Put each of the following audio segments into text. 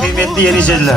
kıymetli Yeniceliler.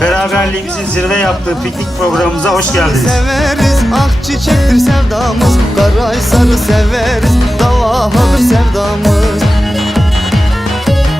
Beraberliğimizin zirve yaptığı piknik programımıza hoş geldiniz. Severiz ak çiçektir sevdamız. Karahisar'ı severiz Davahadır sevdamız.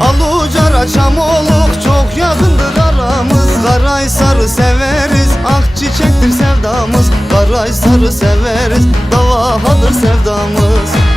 Alucara Çamoluk çok yakındır aramız. Karahisar'ı severiz ak çiçektir sevdamız. Karahisar'ı severiz Davahadır sevdamız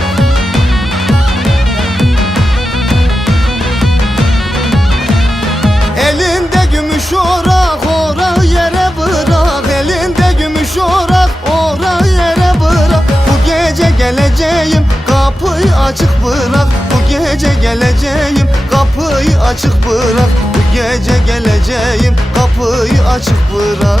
açık bırak. Bu gece geleceğim kapıyı açık bırak. Bu gece geleceğim kapıyı açık bırak.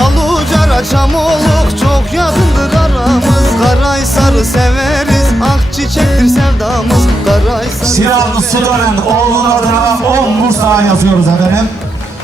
Alucara Çamoluk çok yakındır aramız. Karahisar'ı severiz ak çiçektir sevdamız. Karahisar Sinanlı Sudan'ın oğlunun adına 10 Bursa yazıyoruz efendim.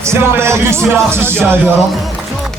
Sinan Bey'e güç bir alkış rica ediyorum.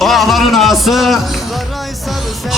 Ağların ağası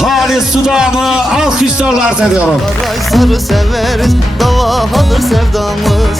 Halis Sudan'ı alkışlarlar ediyorum. Karahisar'ı severiz Davahadır sevdamız